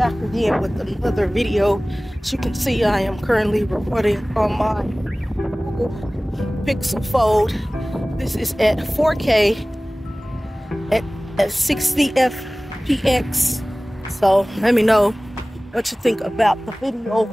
back again with another video. As you can see, I am currently recording on my Google Pixel Fold. This is at 4K at, at 60 FPS. So let me know what you think about the video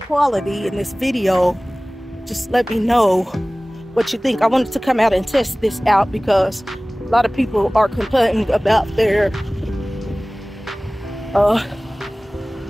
quality in this video. Just let me know what you think. I wanted to come out and test this out because a lot of people are complaining about their uh,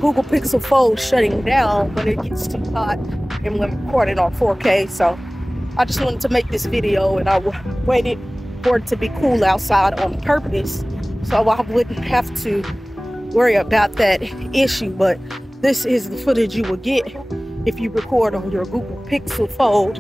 Google Pixel Fold shutting down when it gets too hot and when recording on 4K. So I just wanted to make this video and I waited for it to be cool outside on purpose so I wouldn't have to worry about that issue. But this is the footage you will get if you record on your Google Pixel Fold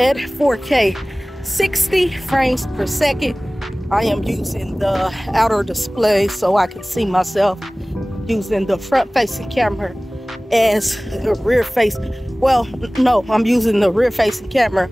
at 4K, 60 frames per second I am using the outer display so I can see myself using the front facing camera as the rear face. Well, no, I'm using the rear facing camera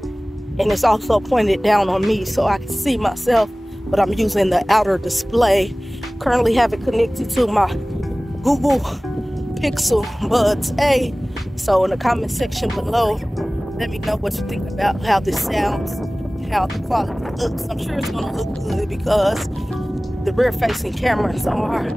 and it's also pointed down on me so I can see myself, but I'm using the outer display. Currently have it connected to my Google Pixel Buds A. So in the comment section below, let me know what you think about how this sounds how the quality looks. I'm sure it's gonna look good because the rear facing cameras are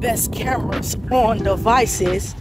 best cameras on devices.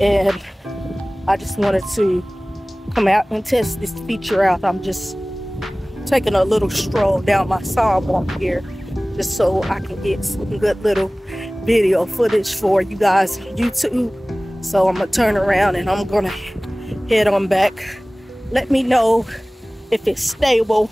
And I just wanted to come out and test this feature out. I'm just taking a little stroll down my sidewalk here just so I can get some good little video footage for you guys on YouTube. So I'm gonna turn around and I'm gonna head on back. Let me know if it's stable,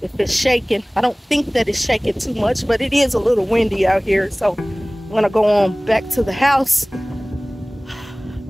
if it's shaking. I don't think that it's shaking too much, but it is a little windy out here. So I'm gonna go on back to the house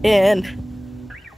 and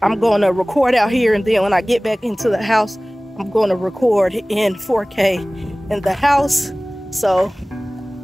I'm gonna record out here. And then when I get back into the house, I'm gonna record in 4K in the house. So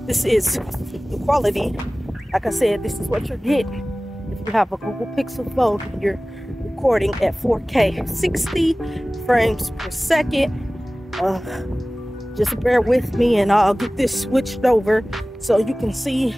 this is the quality. Like I said, this is what you're getting if you have a Google Pixel Fold. You're recording at 4K, 60 frames per second. Uh, just bear with me and I'll get this switched over so you can see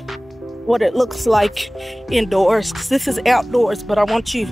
what it looks like indoors. This is outdoors, but I want you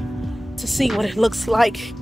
to see what it looks like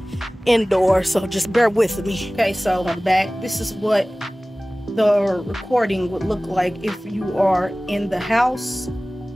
indoors. So just bear with me. Okay, so on the back. This is what the recording would look like if you are in the house.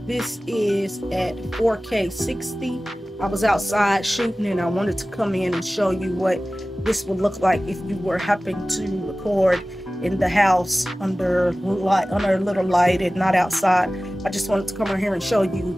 This is at 4K 60 I was outside shooting and I wanted to come in and show you what this would look like if you were having to record in the house under light under a little light and not outside. I just wanted to come in here and show you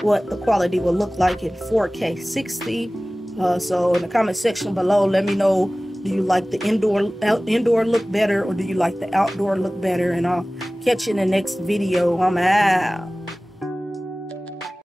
what the quality will look like in 4K 60. Uh, so in the comment section below, let me know do you like the indoor out, indoor look better or do you like the outdoor look better? And I'll catch you in the next video. I'm out.